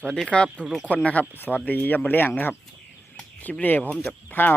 สวัสดีครับทุกๆคนนะครับ สวัสดียามมื้อแรงนะครับ คลิปนี้ผมจะพา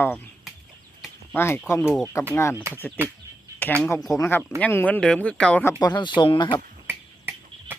มาให้ความรู้กับงานพลาสติกแข็งของผมนะครับ ยังเหมือนเดิมคือเก่าครับพอท่านทรงนะครับ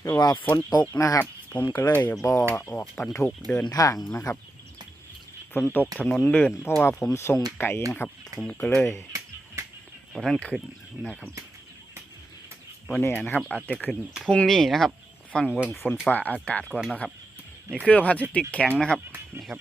คือว่าฝนตกนะครับ ผมก็เลยบอออกบรรทุกเดินทางนะครับฝนตกถนนลื่น เพราะว่าผมทรงไก่นะครับ ผมก็เลยพอท่านขึ้นนะครับวันนี้นะครับ อาจจะขึ้นพรุ่งนี้นะครับ ฟังเบิ่งฝนฟ้าอากาศก่อนนะครับ นี่คือพลาสติกแข็งนะครับนี่ครับ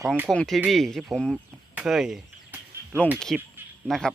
ของคงทีวีที่ผมเคยลงคลิปนะครับ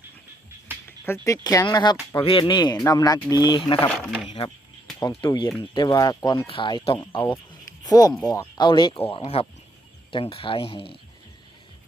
พลาสติกแข็งนะครับ ประเภทนี้น้ำหนักดีนะครับนี่ครับของตู้เย็น แต่ว่าก่อนขายต้องเอาโฟมออกเอาเล็กออกนะครับ จังขายให้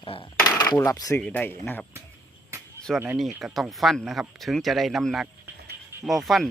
อ่ผู้รับสื่อได้นะครับ ส่วนอันนี้ก็ต้องฟันนะครับ ถึงจะได้น้ำหนักบ่ฟัน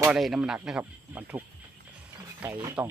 บ่ได้น้ำหนักนะครับบรรทุกไก่ต้อง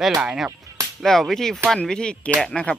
ได้หลายนะครับ แล้ววิธีฟันวิธีแกะนะครับ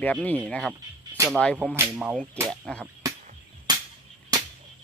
แบบนี้นะครับ สไลด์ผมให้เมาส์แกะนะครับ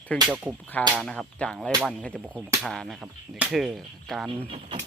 ถึงจะคุ้มค่านะครับจ่างไรวันก็จะบุคุ้มค่านะครับนี่คือการ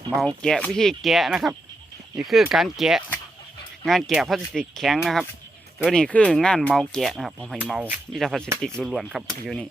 เมาส์แกะวิธีแกะนะครับ นี่คือการแกะงานแกะพลาสติกแข็งนะครับ ตัวนี้คืองานเมาแกะนะครับผมให้เมามีแต่พลาสติกล้วนๆครับอยู่นี่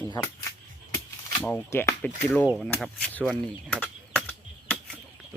นี่ครับเมาแกะเป็นกิโลนะครับ ส่วนนี้ครับ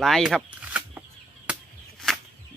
ลายครับ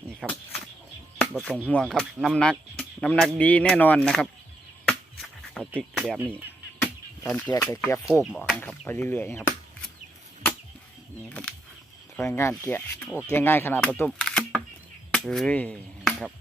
นี่ครับบตรงห่วงครับ น้ำหนัก น้ำหนักดีแน่นอนนะครับพลาสติกแบบนี้การแกะก็แกะโฟมออกนะครับ ไปเรื่อยๆครับ นี่ครับพนักงานแกะโอ้แกะง่ายขนาดประตุมเฮ้ยครับ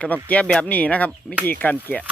ก็ต้องแกะแบบนี้นะครับ วิธีการแกะ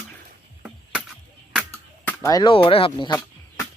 หลายโลนะครับนี่ครับ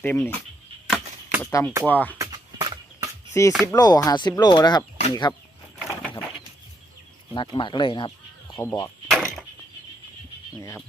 เต็มนี่ประตำกว่า สี่สิบโลหาสิบโลนะครับ นี่ครับนี่ครับหนักมากเลยนะครับ ขอบอก นี่ครับ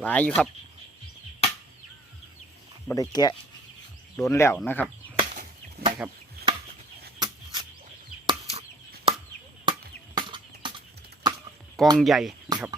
หลายอยู่ครับบไดแกะโดนแล้วนะครับ นี่ครับกองใหญ่นะครับ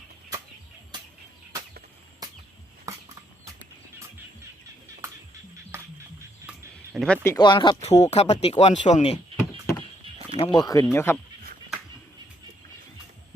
อันนี้พลาสติกอ่อนครับ ถูกครับพลาสติกอ่อนช่วงนี้ ยังบ่ขึ้นอยู่ครับ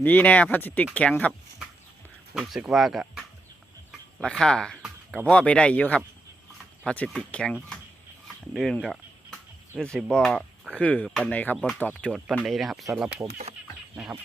ดีแน่พลาสติกแข็งครับ รู้สึกว่าก็ราคากับพ่อไปได้อยู่ครับพลาสติกแข็งอันอื่นก็รู้สึกบ่คือปันใดครับบ่ตอบโจทย์ปันใดนะครับสำหรับผมนะครับ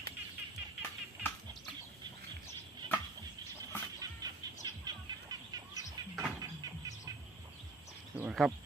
ดูครับ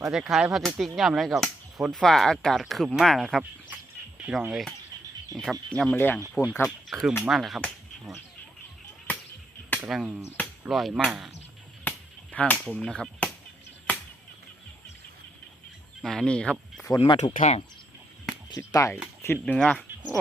ว่าจะขายพลาสติกย่ำอะไรกับฝนฟ้าอากาศครึมมากนะครับ พี่น้องเลยนี่ครับย่ำมะแรงพูนครับครึมมากเลยครับกำลังลอยมาทางผมนะครับนานี่ครับ ฝนมาถูกทางทิศใต้ทิศเหนือโอ้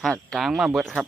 ภาคกลางมาเบิดครับ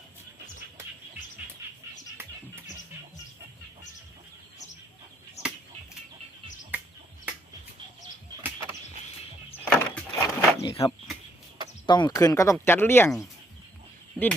ต้องคืนก็ต้องจัดเลี่ยง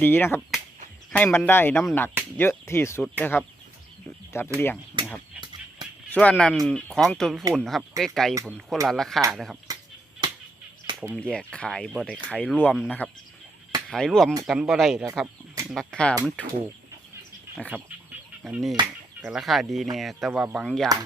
ดีๆนะครับ ให้มันได้น้ำหนักเยอะที่สุดนะครับ จัดเลี่ยงนะครับ ส่วนนั้นของตุนฝุ่นนะครับใกล้ๆฝุ่นคนละราคานะครับ ผมแยกขายบ่ได้ขายรวมนะครับ ขายรวมกันบ่ได้นะครับ ราคามันถูกนะครับอันนี้ก็ราคาดีแน่แต่ว่าบางอย่าง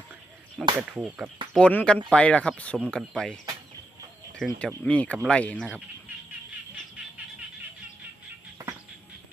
มันก็ถูกกับปนกันไปละครับ สมกันไป ถึงจะมีกำไรนะครับ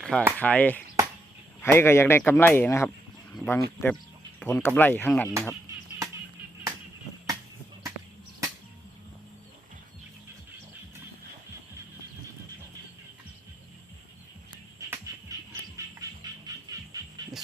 ค่าขายไผก็อยากได้กำไรนะครับ บางแต่ผลกำไรข้างนั้นนะครับ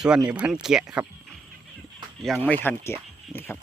ส่วนนี้พันเกียครับ ยังไม่ทันเกียนี่ครับ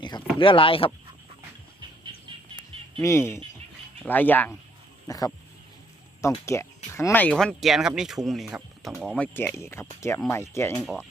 นี่ครับเรือลายครับ มีหลายอย่างนะครับ ต้องแกะข้างในกับพันแกนครับนี่ถุงนี่ครับต้องออกมาแกะอีกครับ แกะใหม่แกะยังออก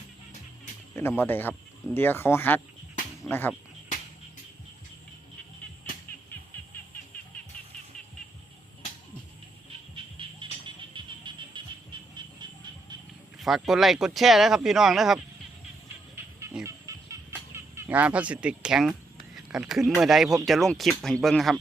นี่ทำมาได้ครับ เดี๋ยวเขาหักนะครับฝากกดไลค์กดแชร์นะครับพี่น้องนะครับ งานพลาสติกแข็งกันขึ้นเมื่อใดผมจะลงคลิปให้เบิ้งครับ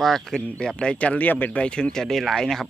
ว่าขึ้นแบบใดจะเรียบแบบใบถึงจะได้หลายนะครับ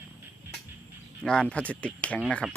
งานพลาสติกแข็งนะครับ